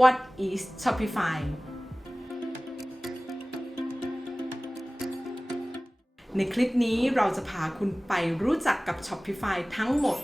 What is Shopify ในคลิปนี้เราจะพาคุณไปรู้จักกับ Shopify ทั้งหมด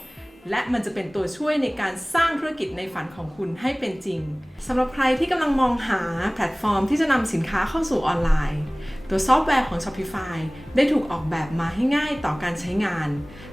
และมันจะเป็นตัวช่วยในการสร้างธุรกิจในฝันของคุณให้เป็นจริงสำหรับใครที่กำลังมองหาแพลตฟอร์มที่จะนำสินค้าเข้าสู่ออนไลน์ ตัวซอฟต์แวร์ของ Shopify ได้ถูกออกแบบมาให้ง่ายต่อการใช้งาน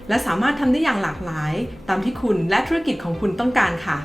และสามารถทำได้อย่างหลากหลาย ตามที่คุณและธุรกิจของคุณต้องการค่ะ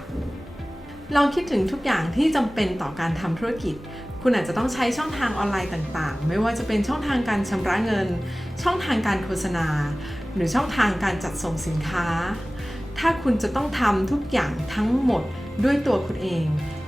ลองคิดถึงทุกอย่างที่จำเป็นต่อการทำธุรกิจ คุณอาจจะต้องใช้ช่องทางออนไลน์ต่างๆ ไม่ว่าจะเป็นช่องทางการชำระเงิน ช่องทางการโฆษณา หรือช่องทางการจัดส่งสินค้า ถ้าคุณจะต้องทำทุกอย่างทั้งหมดด้วยตัวคุณเอง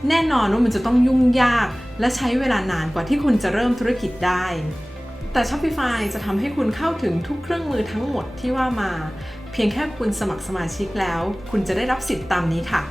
แน่นอนว่ามันจะต้องยุ่งยาก และใช้เวลานานกว่าที่คุณจะเริ่มธุรกิจได้แต่ Shopify จะทำให้คุณเข้าถึงทุกเครื่องมือทั้งหมดที่ว่ามา เพียงแค่คุณสมัครสมาชิกแล้ว คุณจะได้รับสิทธิ์ตามนี้ค่ะ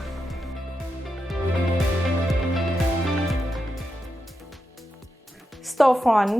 Storefront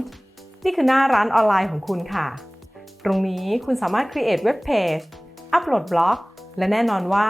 นี่คือหน้าร้านออนไลน์ของคุณค่ะ ตรงนี้คุณสามารถ create web page อัปโหลดบล็อก และแน่นอนว่า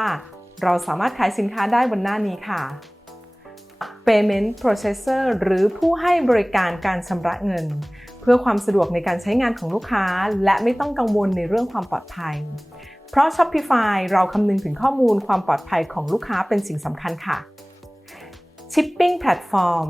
เราสามารถขายสินค้าได้บนหน้านี้ค่ะ Payment Processor หรือผู้ให้บริการการชำระเงิน เพื่อความสะดวกในการใช้งานของลูกค้า และไม่ต้องกังวลในเรื่องความปลอดภัย เพราะ Shopify เราคำนึงถึงข้อมูลความปลอดภัยของลูกค้าเป็นสิ่งสำคัญค่ะ Shipping Platform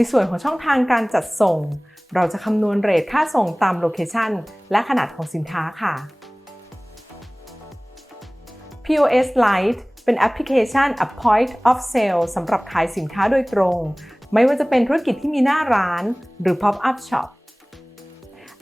ในส่วนของช่องทางการจัดส่ง เราจะคำนวณเรทค่าส่งตามโลเคชันและขนาดของสินค้าค่ะ POS Lite เป็นแอปพลิเคชัน A Point of Sale สำหรับขายสินค้าโดยตรง ไม่ว่าจะเป็นธุรกิจที่มีหน้าร้านหรือ Pop-up Shop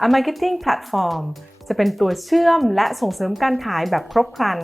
A Marketing Platform จะเป็นตัวเชื่อมและส่งเสริมการขายแบบครบครัน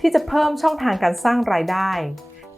ที่จะเพิ่มช่องทางการสร้างรายได้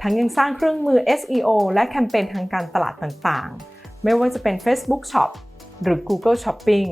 ทั้งยังสร้างเครื่องมือ SEO และแคมเปญทางการตลาดต่างๆ ไม่ว่าจะเป็น Facebook Shop หรือ Google Shopping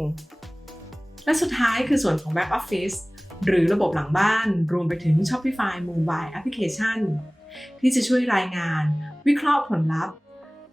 และสุดท้ายคือส่วนของ Back Office หรือระบบหลังบ้านรวมไปถึง Shopify Mobile Application ที่จะช่วยรายงาน วิเคราะห์ผลลัพธ์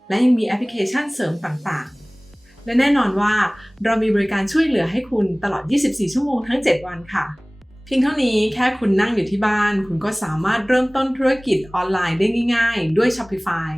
และยังมีแอปพลิเคชันเสริมต่างๆ และแน่นอนว่าเรามีบริการช่วยเหลือให้คุณตลอด 24 ชั่วโมงทั้ง 7 วันค่ะ เพียงเท่านี้แค่คุณนั่งอยู่ที่บ้าน คุณก็สามารถเริ่มต้นธุรกิจออนไลน์ได้ง่ายๆ ด้วย Shopify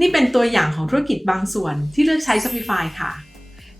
นี่เป็นตัวอย่างของธุรกิจบางส่วนที่เลือกใช้ Shopify ค่ะ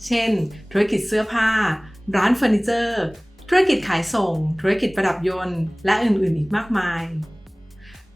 เช่น ธุรกิจเสื้อผ้า ร้านเฟอร์นิเจอร์ ธุรกิจขายส่ง ธุรกิจประดับยนต์ และอื่นๆ อีกมากมาย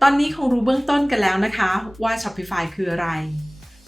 ตอนนี้คงรู้เบื้องต้นกันแล้วนะคะว่า Shopify คืออะไร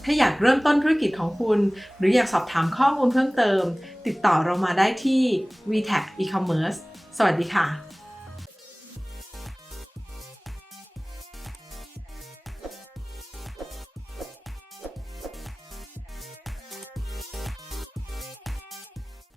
ถ้าอยากเริ่มต้นธุรกิจของคุณ หรืออยากสอบถามข้อมูลเพิ่มเติม ติดต่อเรามาได้ที่ VTech E-commerce สวัสดีค่ะ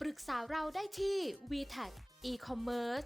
ปรึกษาเราได้ที่ VTech e-commerce